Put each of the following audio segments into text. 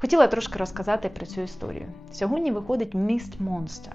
Хотіла трошки розказати про цю історію. Сьогодні виходить Mist Monster.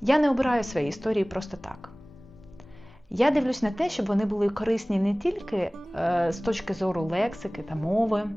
Я не обираю свої історії просто так. Я дивлюсь на те, щоб вони були корисні не тільки е, з точки зору лексики та мови.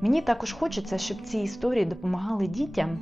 Мені також хочеться, щоб ці історії допомагали дітям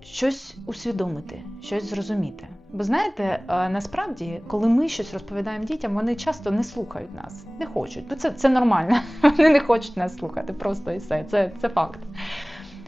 щось усвідомити, щось зрозуміти. Бо знаєте, е, насправді, коли ми щось розповідаємо дітям, вони часто не слухають нас, не хочуть. Бо це, це нормально. Вони не хочуть нас слухати, просто і все. Це, це факт.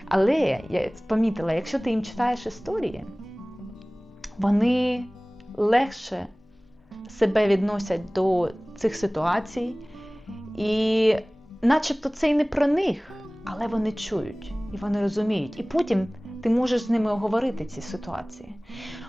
Але я помітила, якщо ти їм читаєш історії, вони легше себе відносять до цих ситуацій, і начебто це й не про них, але вони чують і вони розуміють. І потім ти можеш з ними оговорити ці ситуації.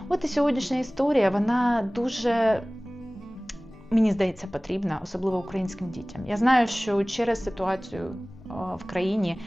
От і сьогоднішня історія, вона дуже, мені здається, потрібна, особливо українським дітям. Я знаю, що через ситуацію в країні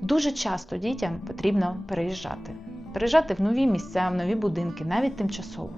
дуже часто дітям потрібно переїжджати. Переїжджати в нові місця, в нові будинки, навіть тимчасово.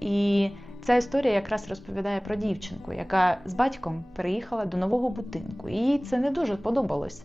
І ця історія якраз розповідає про дівчинку, яка з батьком переїхала до нового будинку. І їй це не дуже подобалось.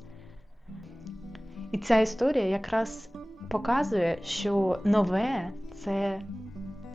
І ця історія якраз показує, що нове це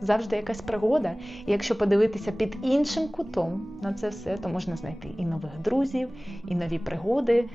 завжди якась пригода. І якщо подивитися під іншим кутом на це все, то можна знайти і нових друзів, і нові пригоди.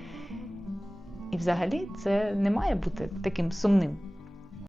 І взагалі це не має бути таким сумним.